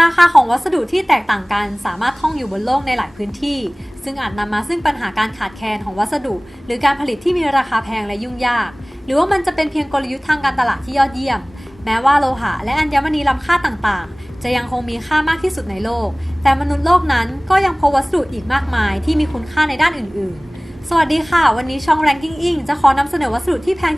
ราคาของวัสดุที่แตกต่างกันสามารถท่องอยู่บนโลกในหลายพื้นที่ ซึ่งอาจนำมาซึ่งปัญหาการขาดแคลนของวัสดุ หรือการผลิตที่มีราคาแพงและยุ่งยาก หรือว่ามันจะเป็นเพียงกลยุทธ์ทางการตลาดที่ยอดเยี่ยม แม้ว่าโลหะและอัญมณีล้ำค่าต่างๆ จะยังคงมีค่ามากที่สุดในโลก แต่มนุษย์โลกนั้นก็ยังพบวัสดุอีกมากมายที่มีคุณค่าในด้านอื่นๆสวัสดีค่ะ วันนี้ช่อง Ranking Inc จะขอนำเสนอวัสดุที่แพง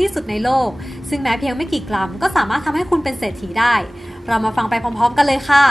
ที่สุดในโลก ซึ่งแม้เพียงไม่กี่กรัมก็สามารถทำให้คุณเป็นเศรษฐีได้ เรามาฟังไปพร้อมๆกันเลยค่ะ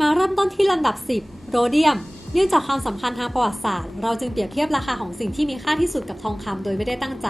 มาเริ่มต้นที่ลำดับ 10 โรเดียม เนื่องจากความสำคัญทางประวัติศาสตร์ เราจึงเปรียบเทียบราคาของสิ่งที่มีค่าที่สุดกับทองคำโดยไม่ได้ตั้งใจ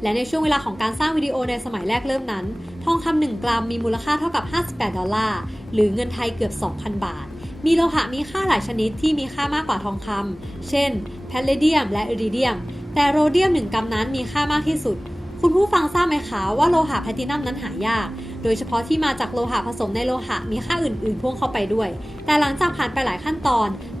และในช่วงเวลาของการสร้างวิดีโอในสมัยแรกเริ่มนั้น ทองคำหนึ่งกรัมมีมูลค่าเท่ากับ 58 ดอลลาร์ หรือเงินไทยเกือบ 2,000 บาท มีโลหะมีค่าหลายชนิดที่มีค่ามากกว่าทองคำ เช่น แพลเดียม และอิริเดียม แต่โรเดียม 1 กรัมนั้นมีค่ามากที่สุด คุณผู้ฟังทราบไหมคะว่าโลหะแพลตินัมนั้นหายาก โดยเฉพาะที่มาจากโลหะผสมในโลหะมีค่าอื่นๆพ่วงเข้าไปด้วย แต่หลังจากผ่านไปหลายขั้นตอน แ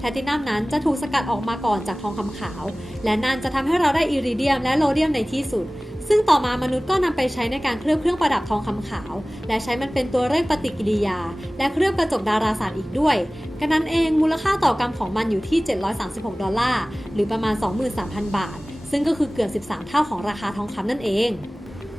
พลตินัมนั้นจะถูกสกัดออกมาก่อนจากทองคำขาว และนั่นจะทำให้เราได้อิริเดียม และโรเดียมในที่สุด ซึ่งต่อมามนุษย์ก็นำไปใช้ในการเคลือบเครื่องประดับทองคำขาว และใช้มันเป็นตัวเร่งปฏิกิริยา และเคลือบกระจกดาราศาสตร์อีกด้วยกันนั้นเองมูลค่าต่อกรัมของมันอยู่ที่ 736 ดอลลาร์หรือประมาณ 23,000 บาท ซึ่งก็คือเกือบ 13 เท่าของราคาทองคำนั่นเอง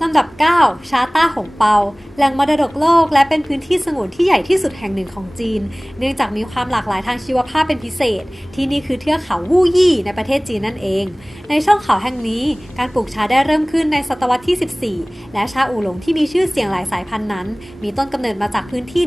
ลำดับ 9 ชาต้าหงเปา แหล่งมรดกโลก และเป็นพื้นที่สงวนที่ใหญ่ที่สุดแห่งหนึ่งของจีน เนื่องจากมีความหลากหลายทางชีวภาพเป็นพิเศษ ที่นี่คือเทือกเขาวู่ยี่ในประเทศจีนนั่นเอง ในช่องเขาแห่งนี้การปลูกชาได้เริ่มขึ้นในศตวรรษที่ 14 และชาอู่หลงที่มีชื่อเสียงหลายสายพันธุ์นั้น มีต้นกำเนิดมาจากพื้นที่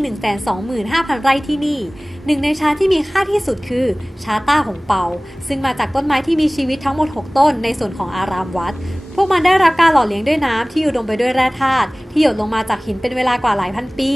125,000 ไร่ที่นี่ หนึ่งในชาที่มีค่าที่สุดคือชาต้าหงเปา ซึ่งมาจากต้นไม้ที่มีชีวิตทั้งหมด 6 ต้นในส่วนของอารามวัด พวกมันได้รับการหล่อเลี้ยงด้วยน้ำที่อุดมไปด้วยแร่ธาตุที่หยดลงมาจากหินเป็นเวลากว่าหลายพันปี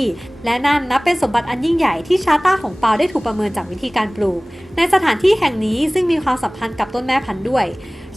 และนั่นนับเป็นสมบัติอันยิ่งใหญ่ที่ชาต้าของเปาได้ถูกประเมินจากวิธีการปลูก ในสถานที่แห่งนี้ซึ่งมีความสัมพันธ์กับต้นแม่พันธุ์ด้วย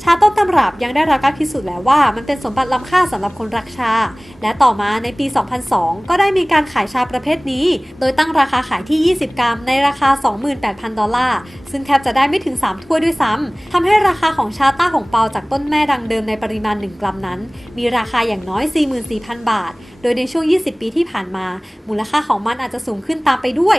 ชาต้นตำรับยังได้รับการพิสูจน์แล้วว่ามันเป็นสมบัติล้ำค่าสำหรับคนรักชา และต่อมาในปี 2002 ก็ได้มีการขายชาประเภทนี้ โดยตั้งราคาขายที่ 20 กรัม ในราคา 28,000 ดอลลาร์ ซึ่งแทบจะได้ไม่ถึง 3 ถ้วยด้วยซ้ำทำให้ราคาของชาต้าของเปาจากต้นแม่ดังเดิมในปริมาณ 1 กรัมนั้น มีราคาอย่างน้อย 44,000 บาท โดยในช่วง 20 ปีที่ผ่านมามูลค่าของมันอาจจะสูงขึ้นตามไปด้วย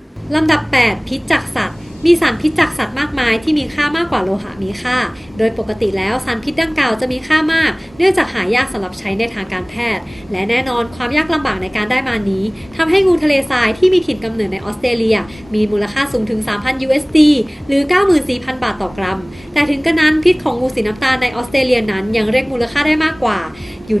ลำดับ 8 พิษจากสัตว์ มีสารพิษจากสัตว์มากมายที่มีค่ามากกว่าโลหะมีค่า โดยปกติแล้วสารพิษดังกล่าวจะมีค่ามาก เนื่องจากหายากสำหรับใช้ในทางการแพทย์ และแน่นอนความยากลำบากในการได้มานี้ทำให้งูทะเลทรายที่มีถิ่นกำเนิดในออสเตรเลีย มีมูลค่าสูงถึง 3,000 USD หรือ 94,000 บาทต่อกรัม แต่ถึงกระนั้นพิษของงูสีน้ำตาลในออสเตรเลียนั้นยังเรียกมูลค่าได้มากกว่า อยู่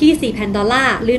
ที่ 4,000 ดอลลาร์ หรือ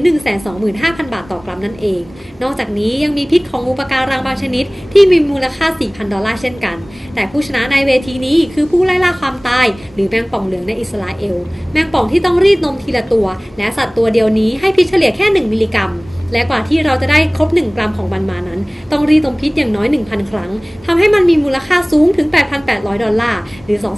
125,000 บาทต่อกรัมนั่นเอง นอกจากนี้ยังมีพิษของงูปะการังบางชนิด ที่มีมูลค่า 4,000 ดอลลาร์เช่นกัน แต่ผู้ชนะในเวทีนี้คือผู้ไล่ล่าความตาย หรือแมงป่องเหลืองในอิสราเอล แมงป่องที่ต้องรีดนมทีละตัว และสัตว์ตัวเดียวนี้ให้พิษเฉลี่ยแค่ 1 มิลลิกรัมและกว่าที่เราจะได้ครบ 1 กรัมของมันมานั้น ต้องรีดนมพิษอย่างน้อย 1,000 ครั้งทำให้มันมีมูลค่าสูงถึง 8,800 ดอลลาร์ หรือ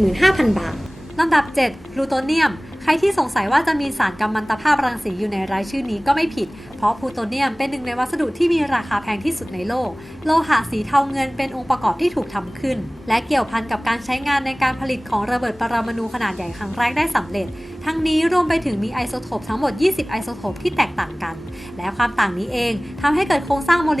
275,000 บาทลำดับ 7 พลูโตเนียม ครที่สงสัยว่าจะมีสารกัมมันตภาพรังสีอยู่ในรายชื่อนี้ก็ไม่ผิด เพราะพลูโตเนียมเป็นหนึ่งในวัสดุที่มีราคาแพงที่สุดในโลก โลหะสีเทาเงินเป็นองค์ประกอบที่ถูกทำขึ้น และเกี่ยวพันกับการใช้งานในการผลิตของระเบิดปรมาณูขนาดใหญ่ครั้งแรกได้สำเร็จทั้งนี้รวมไปถึงมีไอโซโทปทั้งหมด 20 ไอโซโทปที่แตกต่างกัน และความต่างนี้เองทำให้เกิดโครงสร้างโมเ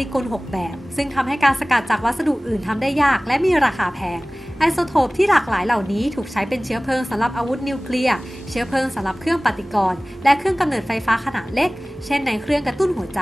ลกุล 6 แบบ ซึ่งทำให้การสกัดจากวัสดุอื่นทำได้ยาก และมีราคาแพง ไอโซโทปที่หลากหลายเหล่านี้ถูกใช้เป็นเชื้อเพลิงสำหรับอาวุธนิวเคลียร์ เชื้อเพลิงสำหรับเครื่องปฏิกรณ์ และเครื่องกำเนิดไฟฟ้าขนาดเล็ก เช่นในเครื่องกระตุ้นหัวใจ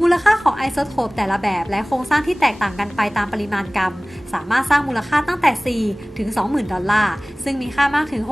มูลค่าของไอโซโทปแต่ละแบบและโครงสร้างที่แตกต่างกันไปตามปริมาณกรรมสามารถสร้างมูลค่าตั้งแต่ 4 ถึง 20,000 ดอลลาร์ ซึ่งมีค่ามากถึง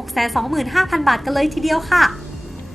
625,000 บาทกันเลยทีเดียวค่ะ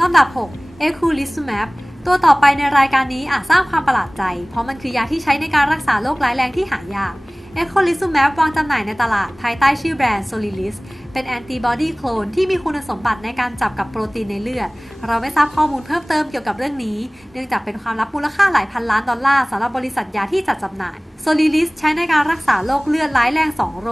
ลำดับ 6 e c u l i z u m a b ตัวต่อไปในรายการนี้อาจสร้างความประหลาดใจ เพราะมันคือยาที่ใช้ในการรักษาโรคร้ายแรงที่หายาก e c o l i z u m a b วางจำหน่ายในตลาดภายใต้ชื่อแบรนด์ Solilis เป็นแอนติบอดีโคลนที่มีคุณสมบัติในการจับกับโปรตีนในเลือด เราไม่ทราบข้อมูลเพิ่มเติมเกี่ยวกับเรื่องนี้ เนื่องจากเป็นความลับมูลค่าหลายพันล้านดอลลาร์สำหรับบริษัทยาที่จัดจำหน่าย Solilis ใช้ในการรักษาโรคเลือดร้ายแรง 2 โร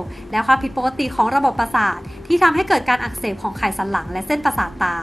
ค และความผิดปกติของระบบประสาท ที่ทำให้เกิดการอักเสบของไขสันหลังและเส้นประสาทตา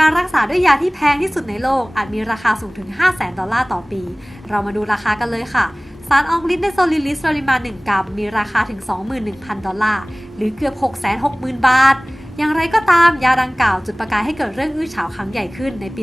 การรักษาด้วยยาที่แพงที่สุดในโลกอาจมีราคาสูงถึง 5 0 0แสนดอลลาร์ต่อปี เรามาดูราคากันเลยค่ะ สารออกฤทธิ์ในโซลิลิสปริมาณ 1 กรัม มีราคาถึง 21,000 ดอลลาร์ หรือเกือบ 660,000 บาท อย่างไรก็ตามยาดังกล่าวจุดประกายให้เกิดเรื่องอื้อฉาวครั้งใหญ่ขึ้นในปี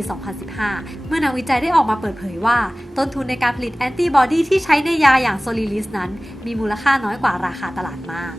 2015 เมื่อนักวิจัยได้ออกมาเปิดเผยว่า ต้นทุนในการผลิตแอนติบอดีที่ใช้ในยาอย่างโซลิลิสนั้น มีมูลค่าน้อยกว่าราคาตลาดมาก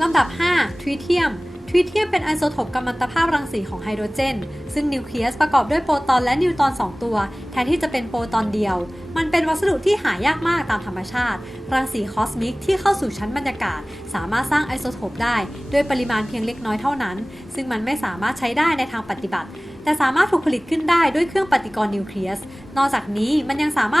ลำดับ 5 ทริเทียม ทริเทียมเป็นไอโซโทปกัมมันตภาพรังสีของไฮโดรเจน ซึ่งนิวเคลียสประกอบด้วยโปรตอนและนิวตรอน 2 ตัว แทนที่จะเป็นโปรตอนเดียว มันเป็นวัสดุที่หายากมากตามธรรมชาติ รังสีคอสมิกที่เข้าสู่ชั้นบรรยากาศ สามารถสร้างไอโซโทปได้ ด้วยปริมาณเพียงเล็กน้อยเท่านั้น ซึ่งมันไม่สามารถใช้ได้ในทางปฏิบัติ แต่สามารถถูกผลิตขึ้นได้ด้วยเครื่องปฏิกรณ์นิวเคลียส นอกจากนี้มันยังสามา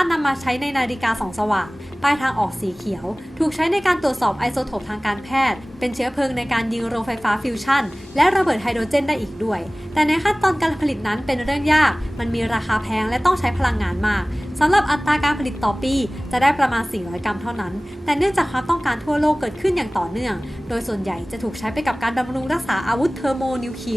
รถนำมาใช้ในนาฬิกาสองสว่างป้ายทางออกสีเขียว ถูกใช้ในการตรวจสอบไอโซโทปทางการแพทย์ เป็นเชื้อเพลิงในการยิงโรงไฟฟ้าฟิวชั่น และระเบิดไฮโดรเจนได้อีกด้วย แต่ในขั้นตอนการผลิตนั้นเป็นเรื่องยาก มันมีราคาแพงและต้องใช้พลังงานมาก สำหรับอัตราการผลิตต่อปี จะได้ประมาณ 400 กรัมเท่านั้น แต่เนื่องจากความต้องการทั่วโลกเกิดขึ้นอย่างต่อเนื่อง โดยส่วนใหญ่จะถูกใช้ไปกับการบำรุงรักษาอาวุธเทอร์โมนิวเคลี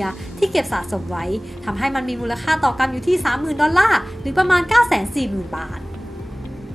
ยร์ที่เก็บสะสมไว้ทำให้มันมีมูลค่าต่อกรัมอยู่ที่ 30,000 ดอลลาร์หรือประมาณ 940,000 บาท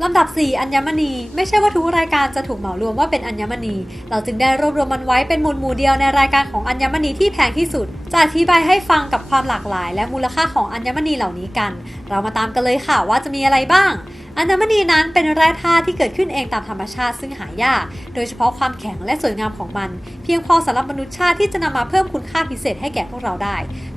ลำดับ 4 อัญมณี ไม่ใช่ว่าทุกรายการจะถูกเหมารวมว่าเป็นอัญมณี เราจึงได้รวบรวมมันไว้เป็นหมวดหมู่เดียวในรายการของอัญมณีที่แพงที่สุด จะอธิบายให้ฟังกับความหลากหลาย และมูลค่าของอัญมณีเหล่านี้กัน เรามาตามกันเลยค่ะว่าจะมีอะไรบ้าง อัญมณีนั้นเป็นแร่ธาตุที่เกิดขึ้นเองตามธรรมชาติซึ่งหายาก โดยเฉพาะความแข็งและสวยงามของมัน เพียงพอสำหรับมนุษยชาติที่จะนำมาเพิ่มคุณค่าพิเศษให้แก่พวกเราได้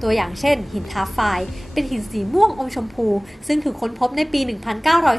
ตัวอย่างเช่น หินทาไฟร์เป็นหินสีม่วงอมชมพู ซึ่งถูกค้นพบในปี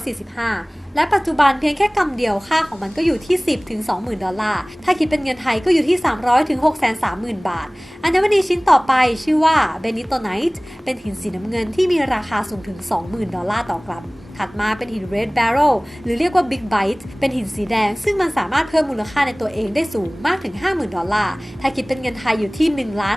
1945 และปัจจุบันเพียงแค่กำเดียวค่าของมันก็อยู่ที่ 10ถึง20,000 ดอลลาร์ ถ้าคิดเป็นเงินไทยก็อยู่ที่ 300ถึง630,000 บาท อัญมณีชิ้นต่อไปชื่อว่าเบนิโตไนท์เป็นหินสีน้ำเงินที่มีราคาสูงถึง 20,000 ดอลลาร์ต่อกรัม ถัดมาเป็นหิน Red Barrel หรือเรียกว่า Big Bite เป็นหินสีแดง ซึ่งมันสามารถเพิ่มมูลค่าในตัวเองได้สูงมากถึง 50,000 ดอลลาร์ ถ้าคิดเป็นเงินไทยอยู่ที่1 5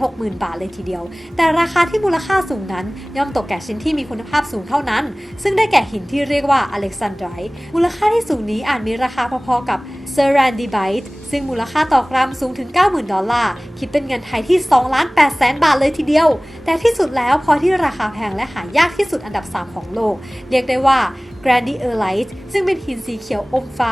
6 0 0 0 0บาทเลยทีเดียว แต่ราคาที่มูลค่าสูงนั้น ย่อมตกแก่ชิ้นที่มีคุณภาพสูงเท่านั้น ซึ่งได้แก่หินที่เรียกว่า Alexandrite มูลค่าที่สูงนี้อาจมีราคาพอๆกับ Serendipite ซึ่งมูลค่าต่อกรัมสูงถึง 90,000 ดอลลาร์ คิดเป็นเงินไทยที่2ล้าน8แสนบาทเลยทีเดียว แต่ที่สุดแล้วพอที่ราคาแพงและหายากที่สุดอันดับ 3 ของโลก เรียกได้ว่า Grandierite ซึ่งเป็นหินสีเขียวอมฟ้า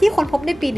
ที่ค้นพบในปี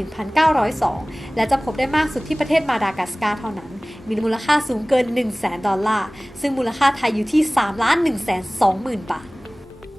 1902 และจะพบได้มากสุดที่ประเทศมาดากัสการ์เท่านั้น มีมูลค่าสูงเกิน 1 0 0 0 0แสนดอลลาร์ ซึ่งมูลค่าไทยอยู่ที่3ล้าน1แสน20,000 บาท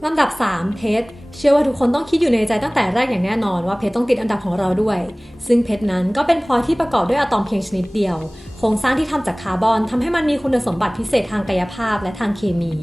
ลำดับ 3 เพชรเชื่อว่าทุกคนต้องคิดอยู่ในใจตั้งแต่แรกอย่างแน่นอนว่าเพชรต้องติดอันดับของเราด้วย ซึ่งเพชรนั้นก็เป็นพลอยที่ประกอบด้วยอะตอมเพียงชนิดเดียว โครงสร้างที่ทำจากคาร์บอนทำให้มันมีคุณสมบัติพิเศษทางกายภาพและทางเคมี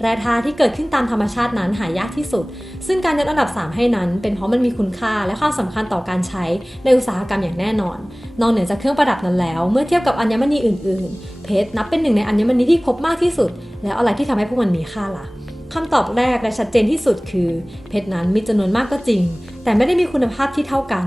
แร่ธาตุที่เกิดขึ้นตามธรรมชาตินั้นหายากที่สุด ซึ่งการยกอันดับ 3 ให้นั้น เป็นเพราะมันมีคุณค่าและความสำคัญต่อการใช้ในอุตสาหกรรมอย่างแน่นอน นอกเหนือจากเครื่องประดับนั้นแล้ว เมื่อเทียบกับอัญมณีอื่น ๆ เพชรนับเป็นหนึ่งในอัญมณีที่พบมากที่สุด แล้วอะไรที่ทำให้พวกมันมีค่าล่ะ คำตอบแรกและชัดเจนที่สุดคือ เพชรนั้นมีจำนวนมากก็จริง แต่ไม่ได้มีคุณภาพที่เท่ากัน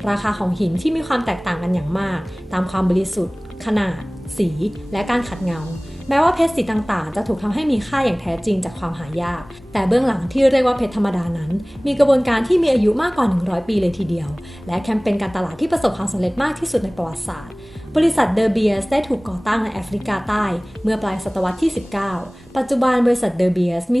ราคาของหินที่มีความแตกต่างกันอย่างมาก ตามความบริสุทธิ์ ขนาด สี และการขัดเงา แม้ว่าเพชรสีต่างๆ จะถูกทำให้มีค่าอย่างแท้จริงจากความหายาก แต่เบื้องหลังที่เรียกว่าเพชรธรรมดานั้น มีกระบวนการที่มีอายุมากกว่า 100 ปีเลยทีเดียว และแคมเปญการตลาดที่ประสบความสำเร็จมากที่สุดในประวัติศาสตร์ บริษัทเดอร์เบียสได้ถูกก่อตั้งในแอฟริกาใต้ เมื่อปลายศตวรรษที่ 19 ปัจจุบันบริษัทเดอร์เบียสมี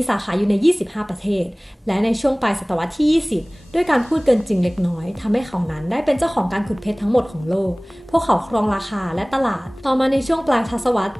สาขาอยู่ใน 25 ประเทศ และในช่วงปลายศตวรรษที่ 20 ด้วยการพูดเกินจริงเล็กน้อยทำให้เขานั้นได้เป็นเจ้าของการขุดเพชรทั้งหมดของโลก พวกเขาครองราคาและตลาด ต่อมาในช่วงปลายทศวรรษ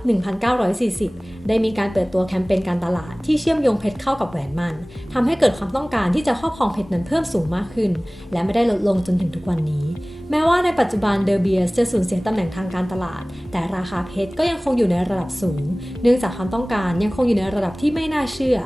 1940 ได้มีการเปิดตัวแคมเปญการตลาดที่เชื่อมโยงเพชรเข้ากับแหวนมันทำให้เกิดความต้องการที่จะครอบครองเพชรนั้นเพิ่มสูงมากขึ้น และไม่ได้ลดลงจนถึงทุกวันนี้ แม้ว่าในปัจจุบันเดอร์เบียสจะสูญเสียตำแหน่งทางการตลาด แต่ราคาเพชรก็ยังคงอยู่ในระดับสูง เนื่องจากความต้องการยังคงอยู่ในระดับที่ไม่น่าเชื่อ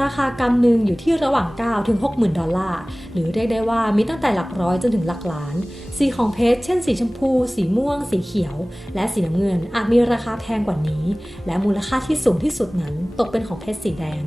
ราคากำหนึ่งอยู่ที่ระหว่าง 9 ถึง 60,000 ดอลลาร์ หรือเรียกได้ว่ามีตั้งแต่หลักร้อยจนถึงหลักล้าน สีของเพชรเช่นสีชมพู สีม่วง สีเขียว และสีน้ำเงินอาจมีราคาแพงกว่านี้ และมูลค่าที่สูงที่สุดนั้น ตกเป็นของเพชรสีแดง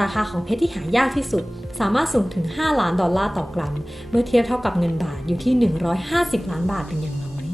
ราคาของเพชรที่หายากที่สุด สามารถสูงถึง 5 ล้านดอลลาร์ต่อกรัม เมื่อเทียบเท่ากับเงินบาทอยู่ที่ 150 ล้านบาทเป็นอย่างน้อย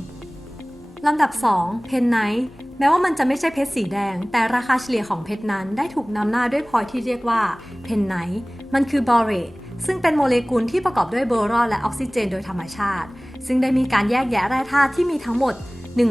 ลำดับ 2 เพนไนท์แม้ว่ามันจะไม่ใช่เพชรสีแดง แต่ราคาเฉลี่ยของเพชรนั้นได้ถูกนำหน้าด้วยพลอยที่เรียกว่าเพนไนท์มันคือบอเรตซึ่งเป็นโมเลกุลที่ประกอบด้วยโบรอนและออกซิเจนโดยธรรมชาติ ซึ่งได้มีการแยกแยะแร่ธาตุที่มีทั้งหมด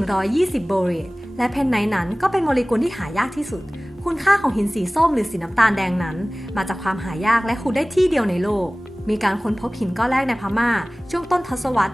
120 โบเรตและเพนไนท์นั้นก็เป็นโมเลกุลที่หายากที่สุด คุณค่าของหินสีส้มหรือสีน้ำตาลแดงนั้น มาจากความหายากและขุดได้ที่เดียวในโลก มีการค้นพบหินก้อนแรกในพม่า ช่วงต้นทศวรรษ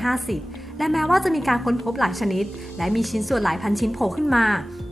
1950 และแม้ว่าจะมีการค้นพบหลายชนิด และมีชิ้นส่วนหลายพันชิ้นโผล่ขึ้นมา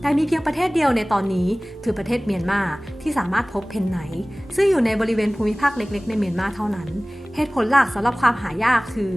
แต่มีเพียงประเทศเดียวในตอนนี้คือประเทศเมียนมาที่สามารถพบเพนไนท์ซึ่งอยู่ในบริเวณภูมิภาคเล็ก ๆ ในเมียนมาเท่านั้น เหตุผลหลักสำหรับความหายากคือ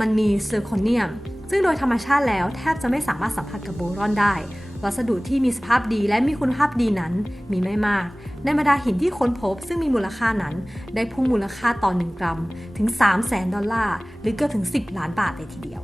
มันมีเซอร์โคเนียม ซึ่งโดยธรรมชาติแล้วแทบจะไม่สามารถสัมผัสกับโบรอนได้ วัสดุที่มีสภาพดีและมีคุณภาพดีนั้นมีไม่มาก ในบรรดาหินที่ค้นพบ ซึ่งมีมูลค่านั้น ได้พุ่งมูลค่าต่อ 1 กรัม ถึง 3 0 0แสนดอลลาร์ หรือเกือบถึง 10 ล้านบาทเลยทีเดียว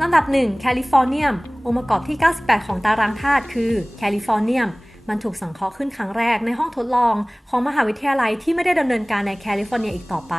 ลำดับ1แคลิฟอร์เนียมองค์ประกอบที่ 98 ของตารางธาตุคือแคลิฟอร์เนียมมันถูกสังเคราะห์ขึ้นครั้งแรกในห้องทดลองของมหาวิทยาลัยที่ไม่ได้ดำเนินการในแคลิฟอร์เนียอีกต่อไป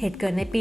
เหตุเกิดในปี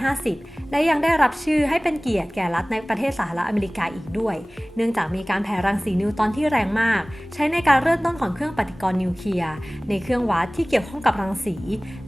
1950 และยังได้รับชื่อให้เป็นเกียรติแก่รัฐในประเทศสหรัฐอเมริกาอีกด้วย เนื่องจากมีการแผ่รังสีนิวตอนที่แรงมาก ใช้ในการเริ่มต้นของเครื่องปฏิกรณ์นิวเคลียร์ในเครื่องวัดที่เกี่ยวข้องกับรังสี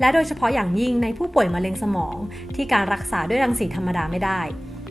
และโดยเฉพาะอย่างยิ่งในผู้ป่วยมะเร็งสมอง ที่การรักษาด้วยรังสีธรรมดาไม่ได้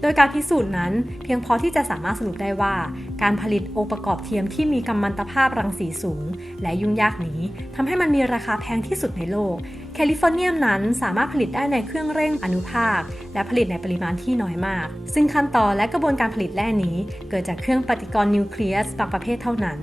โดยการพิสูจน์นั้น เพียงพอที่จะสามารถสรุปได้ว่า การผลิตองค์ประกอบเทียมที่มีกัมมันตภาพรังสีสูง และยุ่งยากนี้ทำให้มันมีราคาแพงที่สุดในโลก แคลิฟอร์เนียมนั้นสามารถผลิตได้ในเครื่องเร่งอนุภาค และผลิตในปริมาณที่น้อยมาก ซึ่งขั้นตอนและกระบวนการผลิตแร่นี้ เกิดจากเครื่องปฏิกรณ์นิวเคลียสบางประเภทเท่านั้น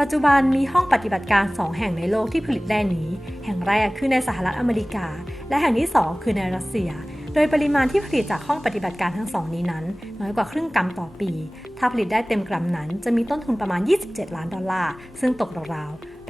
ปัจจุบันมีห้องปฏิบัติการ 2 แห่งในโลกที่ผลิตแร่นี้ แห่งแรกคือในสหรัฐอเมริกา และแห่งที่ 2 คือในรัสเซีย โดยปริมาณที่ผลิตจากห้องปฏิบัติการทั้งสองนี้นั้น น้อยกว่าครึ่งกรัมต่อปี ถ้าผลิตได้เต็มกรัมนั้น จะมีต้นทุนประมาณ 27 ล้านดอลลาร์ ซึ่งตกราวๆ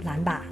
850 ล้านบาท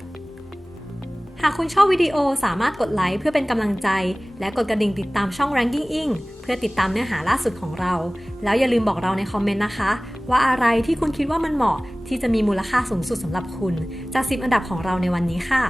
หากคุณชอบวิดีโอสามารถกดไลค์เพื่อเป็นกำลังใจ และกดกระดิ่งติดตามช่อง Ranking Ing เพื่อติดตามเนื้อหาล่าสุดของเรา แล้วอย่าลืมบอกเราในคอมเมนต์นะคะ ว่าอะไรที่คุณคิดว่ามันเหมาะที่จะมีมูลค่าสูงสุดสำหรับคุณจาก10อันดับของเราในวันนี้ค่ะ